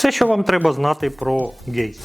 Все, що вам треба знати про Gates.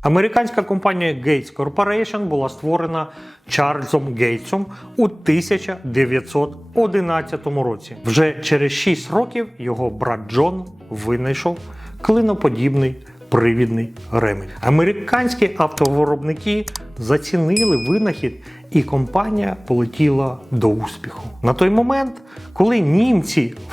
Американська компанія Gates Corporation була створена Чарльзом Гейтсом у 1911 році. Вже через 6 років його брат Джон винайшов клиноподібний привідний ремень. Американські автовиробники зацінили винахід, і компанія полетіла до успіху. На той момент, коли німці в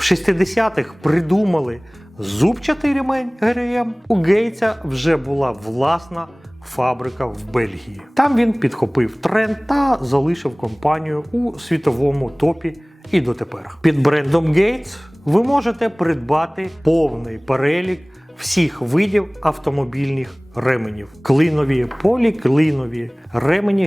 60-х придумали зубчатий ремень ГРМ, у Гейтса вже була власна фабрика в Бельгії. Там він підхопив тренд та залишив компанію у світовому топі і дотепер. Під брендом Gates ви можете придбати повний перелік всіх видів автомобільних ременів: клинові, поліклинові, ремені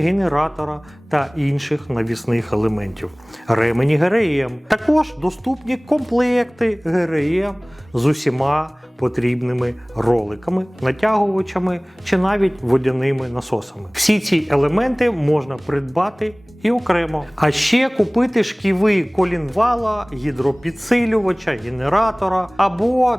генератора та інших навісних елементів. Ремені ГРМ. Також доступні комплекти ГРМ з усіма потрібними роликами, натягувачами чи навіть водяними насосами. Всі ці елементи можна придбати і окремо. А ще купити шківи колінвала, гідропідсилювача, генератора або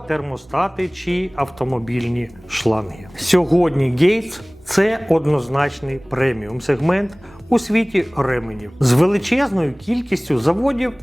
термостати чи автомобільні шланги. Сьогодні Gates – це однозначний преміум сегмент у світі ременів. З величезною кількістю заводів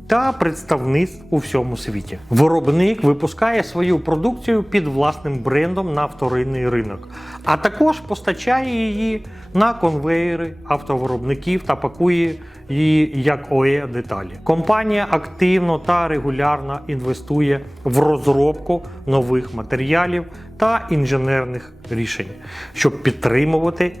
та представництв у всьому світі. Виробник випускає свою продукцію під власним брендом на вторинний ринок, а також постачає її на конвеєри автовиробників та пакує її як ОЕ деталі. Компанія активно та регулярно інвестує в розробку нових матеріалів та інженерних рішень, щоб підтримувати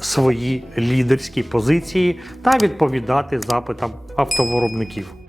свої лідерські позиції та відповідати запитам автовиробників.